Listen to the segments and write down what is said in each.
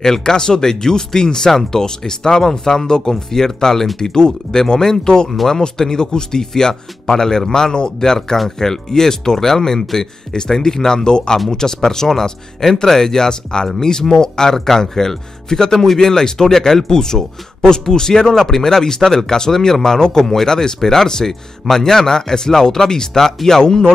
El caso de Justin Santos está avanzando con cierta lentitud. De momento no hemos tenido justicia para el hermano de Arcángel y esto realmente está indignando a muchas personas, entre ellas al mismo Arcángel. Fíjate muy bien la historia que él puso. Pospusieron la primera vista del caso de mi hermano como era de esperarse. Mañana es la otra vista y aún no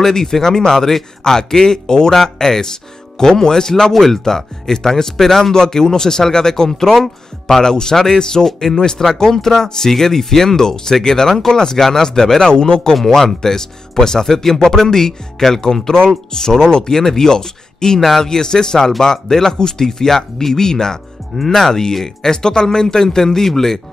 le dicen a mi madre a qué hora es. ¿Cómo es la vuelta? ¿Están esperando a que uno se salga de control para usar eso en nuestra contra? Sigue diciendo, se quedarán con las ganas de ver a uno como antes, pues hace tiempo aprendí que el control solo lo tiene Dios y nadie se salva de la justicia divina. Nadie. Es totalmente entendible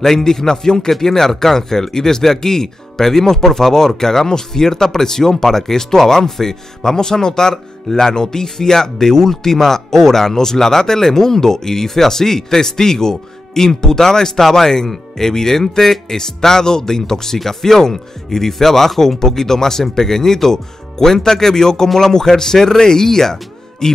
la indignación que tiene Arcángel y desde aquí pedimos por favor que hagamos cierta presión para que esto avance. Vamos a notar la noticia de última hora, nos la da Telemundo y dice así, testigo, imputada estaba en evidente estado de intoxicación y dice abajo un poquito más en pequeñito, cuenta que vio como la mujer se reía y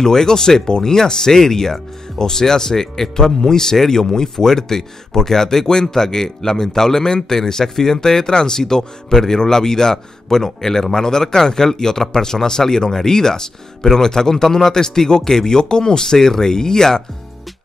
luego se ponía seria. O sea, esto es muy serio, muy fuerte, porque date cuenta que lamentablemente en ese accidente de tránsito perdieron la vida, bueno, el hermano de Arcángel y otras personas salieron heridas. Pero nos está contando una testigo que vio cómo se reía,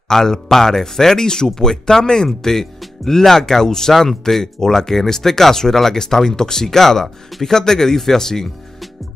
al parecer y supuestamente la causante, o la que en este caso era la que estaba intoxicada. Fíjate que dice así.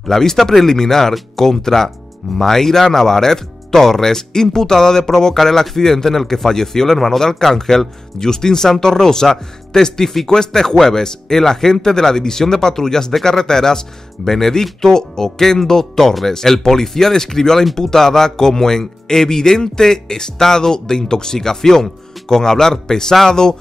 La vista preliminar contra Mayra Navarez Torres, imputada de provocar el accidente en el que falleció el hermano de Arcángel, Justin Santos Rosa, testificó este jueves el agente de la División de Patrullas de Carreteras, Benedicto Oquendo Torres. El policía describió a la imputada como en evidente estado de intoxicación, con hablar pesado,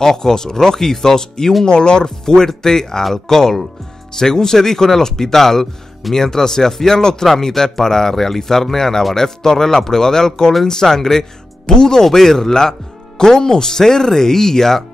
ojos rojizos y un olor fuerte a alcohol. Según se dijo en el hospital, mientras se hacían los trámites para realizarle a Navarez Torres la prueba de alcohol en sangre, pudo verla cómo se reía,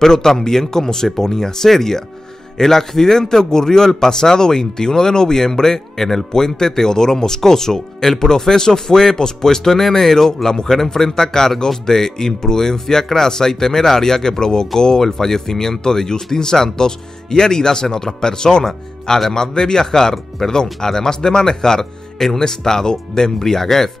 pero también cómo se ponía seria. El accidente ocurrió el pasado 21 de noviembre en el puente Teodoro Moscoso. El proceso fue pospuesto en enero. La mujer enfrenta cargos de imprudencia crasa y temeraria que provocó el fallecimiento de Justin Santos y heridas en otras personas, además de viajar, perdón, además de manejar en un estado de embriaguez.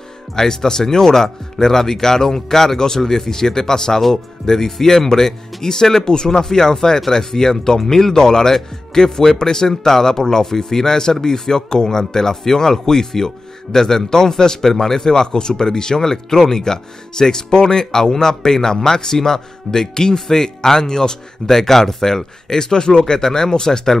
A esta señora le radicaron cargos el 17 pasado de diciembre y se le puso una fianza de 300 mil dólares que fue presentada por la Oficina de Servicios con antelación al juicio. Desde entonces permanece bajo supervisión electrónica. Se expone a una pena máxima de 15 años de cárcel. Esto es lo que tenemos hasta el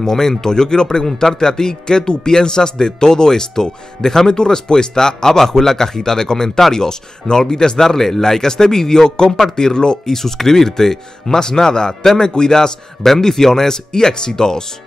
momento. Yo quiero preguntarte a ti qué tú piensas de todo esto. Déjame tu respuesta abajo en la cajita de comentarios. No olvides darle like a este vídeo, compartirlo y suscribirte. Más nada, te me cuidas, bendiciones y éxitos.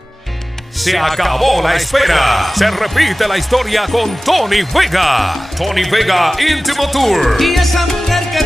Se acabó la espera. Se repite la historia con Tony Vega. Tony Vega Intimo Tour. Y esa mujer que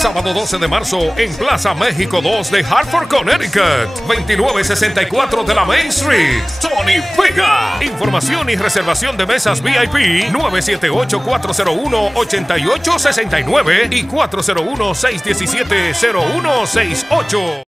Sábado 12 de marzo en Plaza México 2 de Hartford, Connecticut. 2964 de la Main Street. Tony Vega. Información y reservación de mesas VIP 978-401-8869 y 401-617-0168.